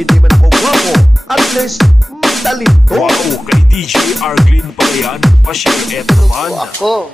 Hindi man ako gwapo, at least may talento. Wow, kay DJ Arglin pala yan. Pa-share et naman. Ako.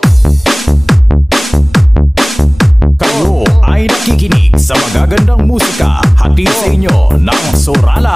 Kayo ay nakikinig sa magagandang musika hatid sa inyo ng Sorala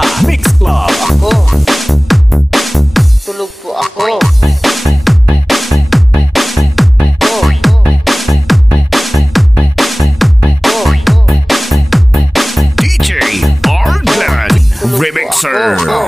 Remixer.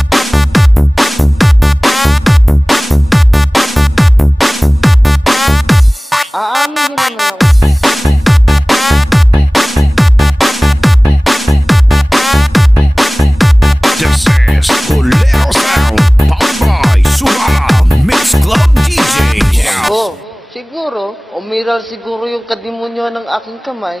Siguro, umiral siguro yung kadimonyo ng aking kamay,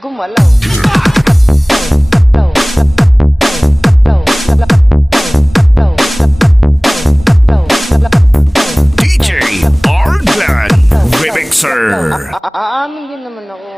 gumalaw. DJ Arglan Remixer. A- Aamin din naman ako.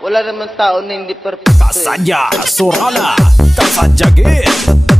Wala naman tao na hindi perfecto. eh. Kasadya Sorala Kasadyagin.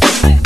Bye.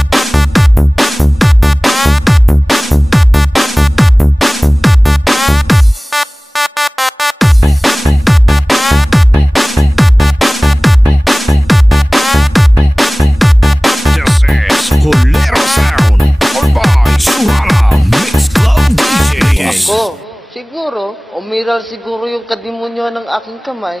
Siguro, umiral siguro yung kadimonyo ng aking kamay,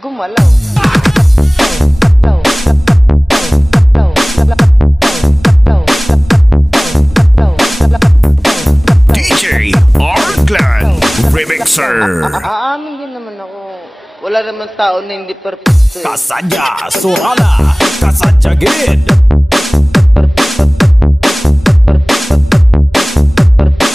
gumalaw. DJ Arglan Remixer. Aamin din naman ako. Wala naman tao na hindi perfecto. eh. Kasadya Sorala Kasadyagin.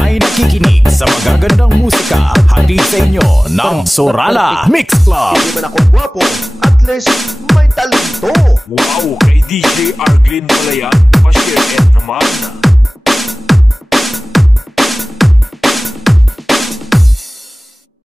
Ay nakikinig sa magagandang musika hatid sa inyo ng Sorala Mix Club. Hindi man ako gwapo, at least may talento. Wow, kay DJ Arglin pala yan. Pa-share et naman.